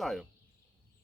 Вітаю!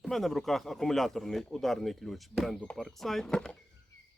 У мене в руках акумуляторний ударний ключ бренду Parkside,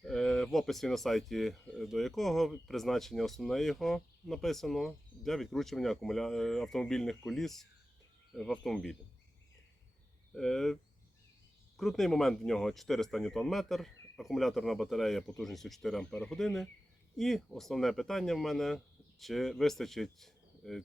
е, в описі на сайті е, до якого призначення основне його написано для відкручування е, автомобільних коліс в автомобілі. Крутний момент в нього 400 Нм, акумуляторна батарея потужністю 4 Ах. І основне питання в мене, чи вистачить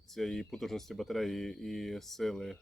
цієї потужності батареї і сили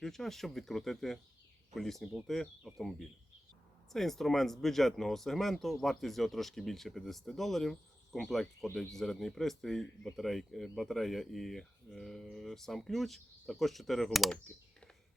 ключа, щоб відкрутити колісні болти автомобіля. Це інструмент з бюджетного сегменту, вартість його трошки більше 50 доларів. В комплект входить зарядний пристрій, батарей, е, батарея і е, сам ключ, також 4 головки.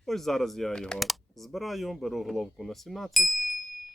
Ось зараз я його збираю, беру головку на 17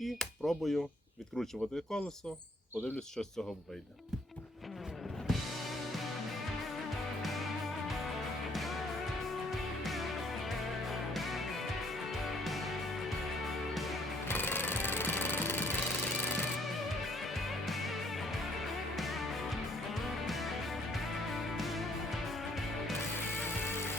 і пробую відкручувати колесо. Подивлюсь, що з цього вийде.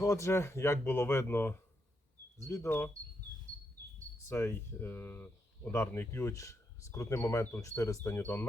Отже, як було видно з відео, цей е, ударний ключ з крутним моментом 400 Нм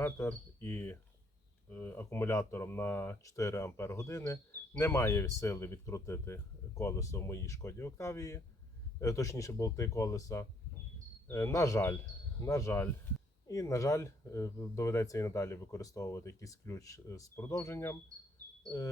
і е, акумулятором на 4 Ампер години не має сили відкрутити колесо в моїй шкоді Октавії, е, точніше болти колеса. Е, на жаль, на жаль. І, на жаль, е, доведеться і надалі використовувати якийсь ключ е, з продовженням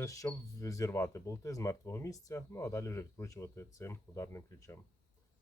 щоб зірвати болти з мертвого місця, ну а далі вже відкручувати цим ударним ключем.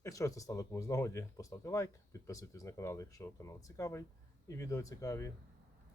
Якщо це стало комусь нагоді, поставте лайк, підписуйтесь на канал, якщо канал цікавий і відео цікаві.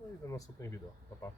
Ну і до наступних відео. Па-па.